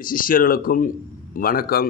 சிஷியர்களுக்கும் வணக்கம்.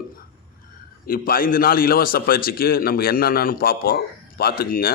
இப்போ ஐந்து நாள் இலவச பயிற்சிக்கு நம்ம என்னென்னு பார்ப்போம். பார்த்துக்குங்க.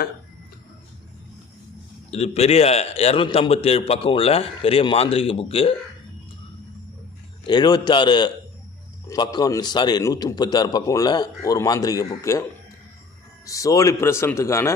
இது பெரிய இரநூத்தம்பத்தேழு பக்கம் உள்ள பெரிய மாந்திரிக புக்கு. எழுபத்தாறு பக்கம் சாரி நூற்றி முப்பத்தாறு பக்கம் உள்ள ஒரு மாந்திரிக புக்கு. சோழி பிரசனத்துக்கான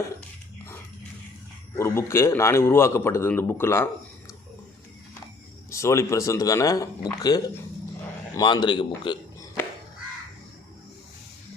ஒரு புக்கு. நானே உருவாக்கப்பட்டது இந்த புக்கெலாம். சோழி பிரசனத்துக்கான புக்கு. மாந்திரிக புக்கு.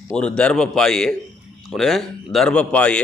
ஒரு தர்பப்பாய் ஒரு தர்பப்பாய்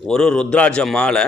ஒரு ருத்ராஜ மாலை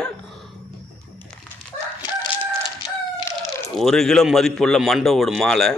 ஒரு கிலோ மதிப்புள்ள மண்டவோடு மாலை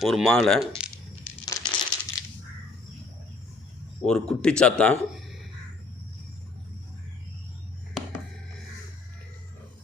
ஒரு மாலை ஒரு குட்டி சாத்தான்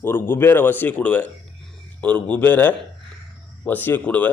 ஒரு குபேர வசிய குடுவை ஒரு குபேர வசிய குடுவை.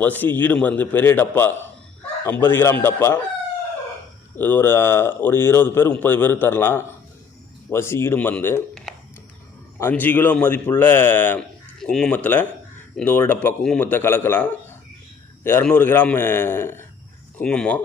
வசி ஈடு மருந்து பெரிய டப்பா ஐம்பது கிராம் டப்பா. இது ஒரு ஒரு இருபது பேர் முப்பது பேர் தரலாம். வசி ஈடு மருந்து. அஞ்சு கிலோ மதிப்புள்ள குங்குமத்தில் இந்த ஒரு டப்பா குங்குமத்தை கலக்கலாம். இரநூறு கிராம் குங்குமம்.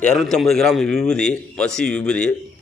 இரநூத்தம்பது கிராம் விபூதி வசி விபூதி.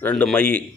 ரெண்டு மை.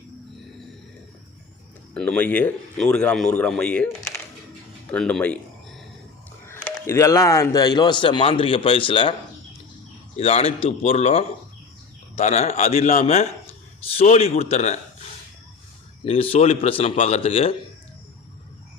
ரெண்டு மை நூறு கிராம் நூறு கிராம் மை ரெண்டு மை. இதெல்லாம் இந்த இலவச மாந்திரிக பயிற்சியில் இது அனைத்து பொருளும் தரேன். அது இல்லாமல் சோழி கொடுத்துட்றேன். நீங்கள் சோழி பிரச்சனை பார்க்கறதுக்கு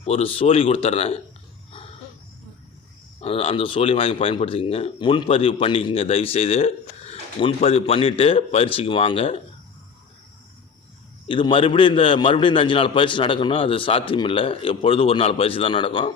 ஒரு சோழி கொடுத்துட்றேன். அந்த- அந்த சோழி வாங்கி பயன்படுத்திக்கோங்க. முன்பதிவு பண்ணிக்கோங்க தயவுசெய்து. முன்பதிவு பண்ணிவிட்டு பயிற்சிக்கு வாங்க. இது மறுபடியும் இந்த மறுபடியும் இந்த அஞ்சு நாள் பயிற்சி நடக்கணும் அது சாத்தியம் இல்லை எப்பொழுதும் ஒரு நாள் பயிற்சி தான் நடக்கும்.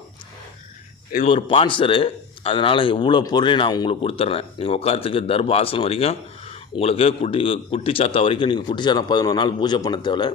இது ஒரு பான்சரு அதனால் இவ்வளோ பொருளையும் நான் உங்களுக்கு கொடுத்துட்றேன். நீங்கள் உட்காரத்துக்கு தர்ப ஆசனம் வரைக்கும் உங்களுக்கு குட்டி குட்டி சாத்தா வரைக்கும் நீங்கள் குட்டி சாத்தா பதினொரு நாள் பூஜை பண்ண தேவை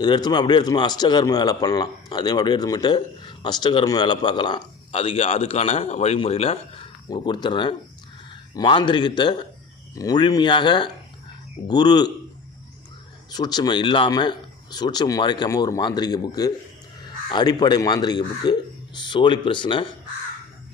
இது எடுத்துமே அப்படியே எடுத்துமே அஷ்டகர்ம வேலை பண்ணலாம். அதே அப்படியே எடுத்துமிட்டு அஷ்டகர்ம வேலை பார்க்கலாம். அதுக்கு அதுக்கான வழிமுறையில் உங்களுக்கு கொடுத்துட்றேன். மாந்திரிகத்தை முழுமையாக குரு சூட்சமம் இல்லாமல் சூட்சமம் மறைக்காமல் ஒரு மாந்திரிக புக்கு அடிப்படை மாந்திரிக புக்கு சோழி பிரச்சனை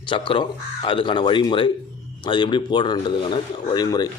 சக்கரம் அதுக்கான வழிமுறை அது எப்படி போடுறன்றதுக்கான வழிமுறை.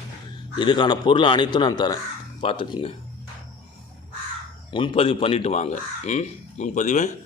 இதுக்கான பொருள் அனைத்தும் நான் தரேன். பார்த்துக்குங்க. முன்பதிவு பண்ணிவிட்டு வாங்க. ம்? முன்பதிவை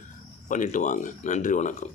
பண்ணிவிட்டு வாங்க. நன்றி வணக்கம்.